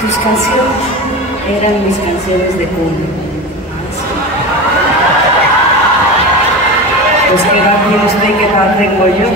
Tus canciones eran mis canciones de cuna. Pues que va bien usted qué edad tengo yo.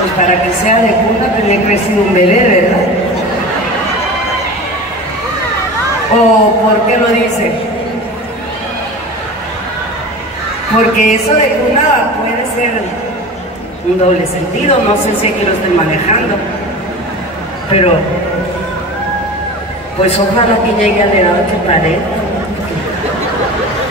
Pues para que sea de cuna tenía que haber sido un bebé, ¿verdad? ¿O por qué lo dice? Porque eso de cuna puede ser un doble sentido, no sé si aquí lo estén manejando, pero pues ojalá que llegue a la edad que.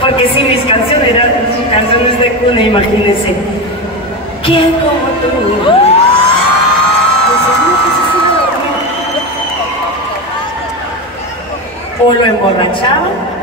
Porque si mis canciones eran canciones de cuna, imagínense, ¿quién como tú? Pues o lo emborrachaban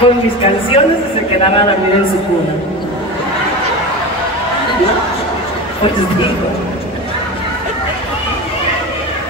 con mis canciones y se quedaba a dormir en su cuna. Pues.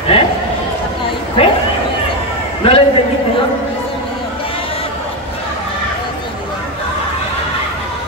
¿Eh? ¿Eh? ¿No le entendí, no?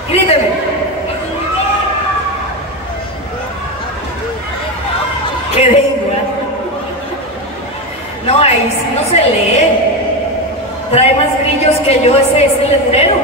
Gríteme. Quedé igual. No, ahí no se lee. Trae más brillos que yo, ese es letrero.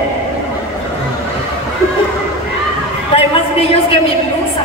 Trae más brillos que mi blusa.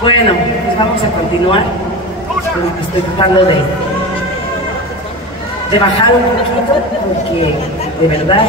Bueno, pues vamos a continuar. Estoy tratando de, de bajar un poquito porque de verdad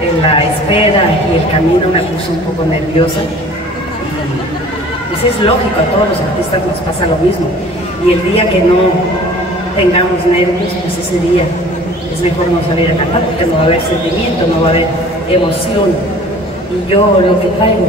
en la espera y el camino me puso un poco nerviosa. Y pues es lógico, a todos los artistas nos pasa lo mismo. Y el día que no tengamos nervios, pues ese día es mejor no salir a cantar porque no va a haber sentimiento, no va a haber emoción. Y yo lo que traigo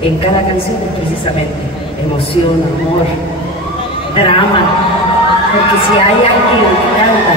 en cada canción es precisamente emoción, amor, drama. Porque si hay alguien que canta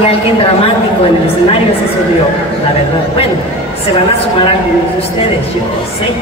y alguien dramático en el escenario, soy yo, la verdad. Bueno, se van a sumar algunos de ustedes, yo sé.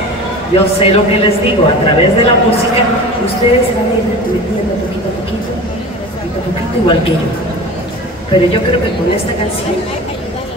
Yo sé lo que les digo, a través de la música, ustedes se van a ir metiendo poquito a poquito, poquito poquito, igual que yo. Pero yo creo que con esta canción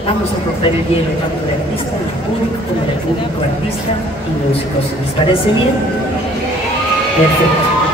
vamos a romper el hielo tanto de artista, del público, como del público artista y músicos. ¿Les parece bien? Perfecto.